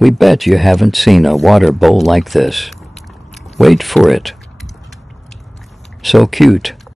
We bet you haven't seen a water bowl like this. Wait for it. So cute.